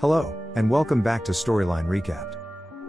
Hello, and welcome back to Storyline Recapped.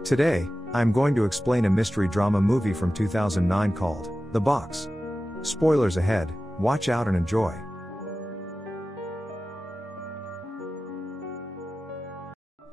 Today, I'm going to explain a mystery drama movie from 2009 called The Box. Spoilers ahead, watch out and enjoy.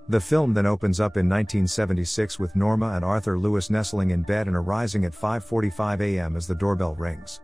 The film then opens up in 1976 with Norma and Arthur Lewis nestling in bed and arising at 5:45 a.m. as the doorbell rings.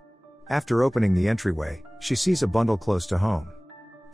After opening the entryway, she sees a bundle close to home.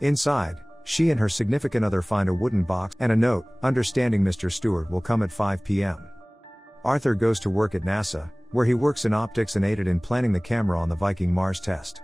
Inside, she and her significant other find a wooden box and a note, understanding Mr. Steward will come at 5 p.m. Arthur goes to work at NASA, where he works in optics and aided in planning the camera on the Viking Mars test.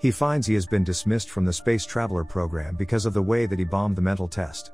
He finds he has been dismissed from the Space Traveler program because of the way that he bombed the mental test.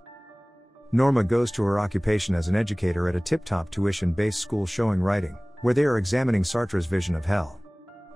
Norma goes to her occupation as an educator at a tip top tuition based school showing writing, where they are examining Sartre's vision of hell.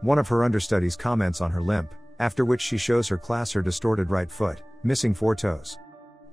One of her understudies comments on her limp, after which she shows her class her distorted right foot, missing four toes.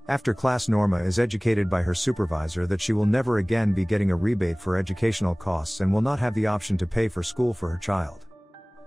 After class, Norma is educated by her supervisor that she will never again be getting a rebate for educational costs and will not have the option to pay for school for her child.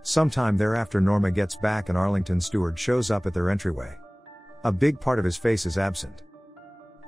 Sometime thereafter, Norma gets back and Arlington Steward shows up at their entryway. A big part of his face is absent.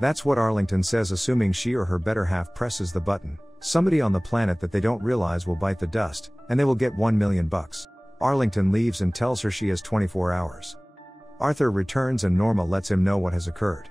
That's what Arlington says, assuming she or her better half presses the button. Somebody on the planet that they don't realize will bite the dust, and they will get 1 million bucks. Arlington leaves and tells her she has 24 hours. Arthur returns and Norma lets him know what has occurred.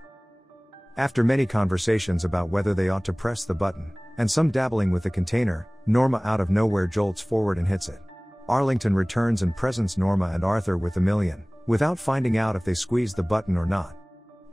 After many conversations about whether they ought to press the button, and some dabbling with the container, Norma out of nowhere jolts forward and hits it. Arlington returns and presents Norma and Arthur with a million, without finding out if they squeeze the button or not.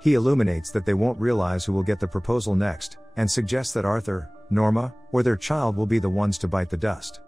He illuminates that they won't realize who will get the proposal next, and suggests that Arthur, Norma, or their child will be the ones to bite the dust.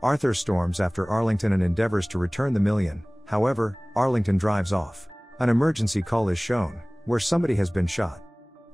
Arthur storms after Arlington and endeavors to return the million, however, Arlington drives off. An emergency call is shown, where somebody has been shot.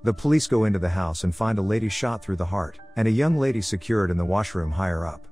The police go into the house and find a lady shot through the heart, and a young lady secured in the washroom higher up.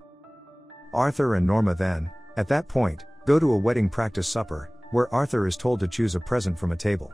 Arthur and Norma then, at that point, go to a wedding practice supper, where Arthur is told to choose a present from a table.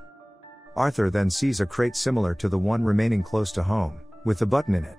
Arthur then sees a crate similar to the one remaining close to home, with the button in it.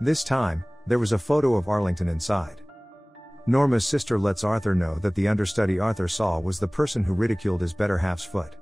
This time, there was a photo of Arlington inside. Norma's sister lets Arthur know that the understudy Arthur saw was the person who ridiculed his better half's foot.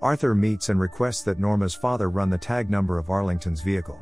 Arthur meets and requests that Norma's father run the tag number of Arlington's vehicle.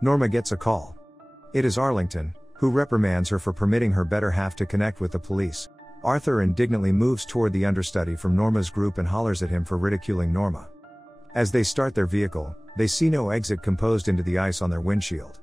Norma gets a call. It is Arlington, who reprimands her for permitting her better half to connect with the police. Arthur indignantly moves toward the understudy from Norma's group and hollers at him for ridiculing Norma. As they start their vehicle, they see no exit composed into the ice on their windshield.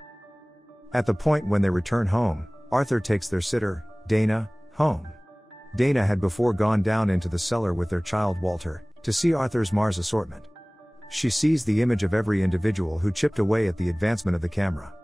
At the point when they return home, Arthur takes their sitter, Dana, home. Dana had before gone down into the cellar with their child Walter, to see Arthur's Mars assortment. She sees the image of every individual who chipped away at the advancement of the camera.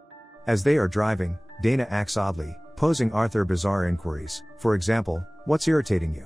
As they are driving, Dana acts oddly, posing Arthur bizarre inquiries, for example, what's irritating you?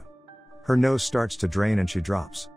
Her nose starts to drain and she drops.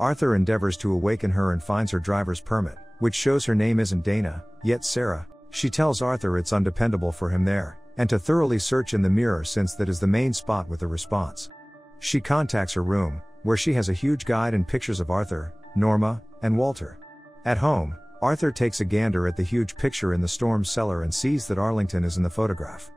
Arthur endeavors to awaken her and finds her driver's permit, which shows her name isn't Dana, yet Sarah. She tells Arthur it's undependable for him there, and to thoroughly search in the mirror since that is the main spot with the response. She contacts her room, where she has a huge guide and pictures of Arthur, Norma, and Walter. At home, Arthur takes a gander at the huge picture in the storm cellar and sees that Arlington is in the photograph.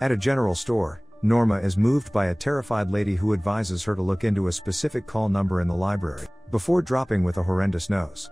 At a general store, Norma is moved by a terrified lady who advises her to look into a specific call number in the library, before dropping with a horrendous nose.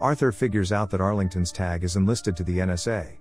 Arthur figures out that Arlington's tag is enlisted to the NSA.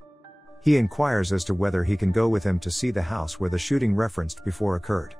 He inquires as to whether he can go with him to see the house where the shooting referenced before occurred.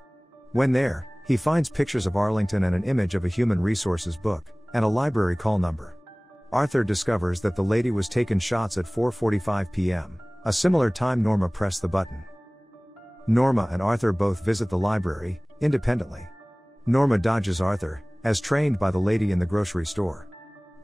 When there, he finds pictures of Arlington and an image of a human resources book, and a library call number. Arthur discovers that the lady was taken shots at 4:45 p.m., a similar time Norma pressed the button. Norma and Arthur both visit the library, independently. Norma dodges Arthur, as trained by the lady in the grocery store.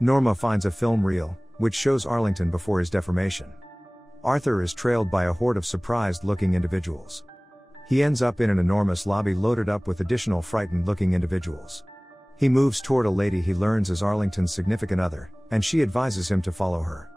Norma finds a film reel, which shows Arlington before his deformation. Arthur is trailed by a horde of surprised looking individuals. He ends up in an enormous lobby loaded up with additional frightened looking individuals. He moves toward a lady he learns is Arlington's significant other, and she advises him to follow her.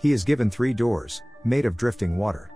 He is given three doors, made of drifting water.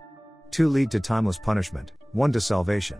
Two lead to timeless punishment, one to salvation.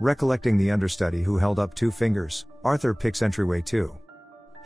Recollecting the understudy who held up two fingers, Arthur picks entryway 2.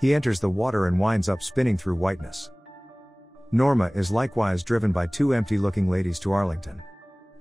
He enters the water and winds up spinning through whiteness. Norma is likewise driven by two empty looking ladies to Arlington.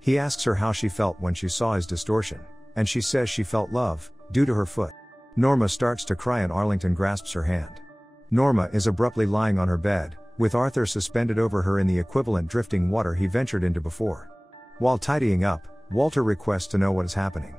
He asks her how she felt when she saw his distortion, and she says she felt love, due to her foot. Norma starts to cry and Arlington grasps her hand. Norma is abruptly lying on her bed, with Arthur suspended over her in the equivalent drifting water he ventured into before. While tidying up, Walter requests to know what is happening.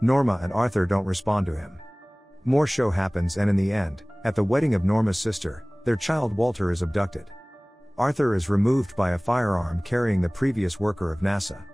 Norma and Arthur don't respond to him. More show happens, and in the end, at the wedding of Norma's sister, their child Walter is abducted. Arthur is removed by a firearm carrying the previous worker of NASA.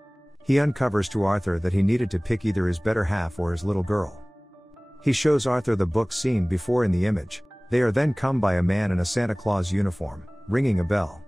He uncovers to Arthur that he needed to pick either his better half or his little girl. He shows Arthur the book seen before in the image, they are then come by a man in a Santa Claus uniform, ringing a bell.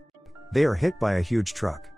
They are hit by a huge truck.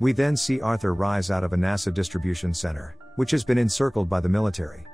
We then see Arthur rise out of a NASA distribution center, which has been encircled by the military.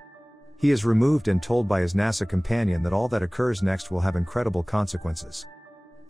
He is removed and told by his NASA companion that all that occurs next will have incredible consequences.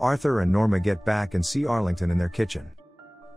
Arthur and Norma get back and see Arlington in their kitchen.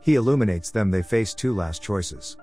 He illuminates them they face two last choices.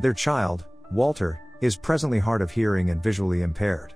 Their child, Walter, is presently hard of hearing and visually impaired.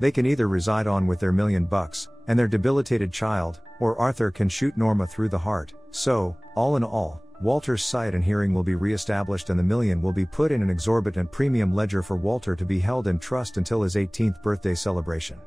They can either reside on with their million bucks, and their debilitated child, or Arthur can shoot Norma through the heart. So, all in all, Walter's sight and hearing will be re-established and the million will be put in an exorbitant premium ledger for Walter to be held in trust until his 18th birthday celebration.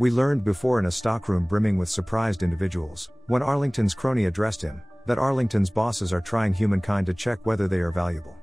We learned before in a stockroom brimming with surprised individuals, when Arlington's crony addressed him, that Arlington's bosses are trying humankind to check whether they are valuable.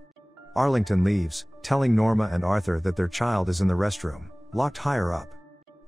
Arlington leaves, telling Norma and Arthur that their child is in the restroom, locked higher up.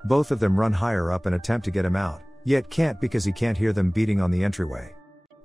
Both of them run higher up and attempt to get him out, yet can't because he can't hear them beating on the entryway.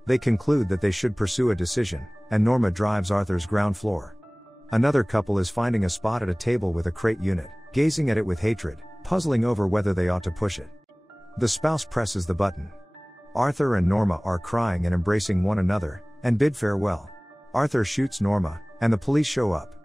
They conclude that they should pursue a decision, and Norma drives Arthur's ground floor. Another couple is finding a spot at a table with a crate unit, gazing at it with hatred, puzzling over whether they ought to push it. The spouse presses the button. Arthur and Norma are crying and embracing one another, and bid farewell. Arthur shoots Norma, and the police show up.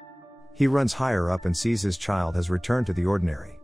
He runs higher up and sees his child has returned to the ordinary.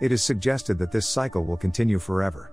It is suggested that this cycle will continue forever.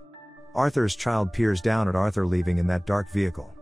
Arthur's child peers down at Arthur leaving in that dark vehicle.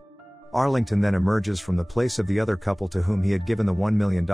Arlington then emerges from the place of the other couple to whom he had given the $1 million,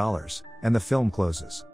and the film closes.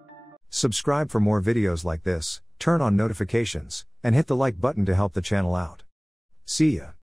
Subscribe for more videos like this, turn on notifications, and hit the like button to help the channel out. See ya.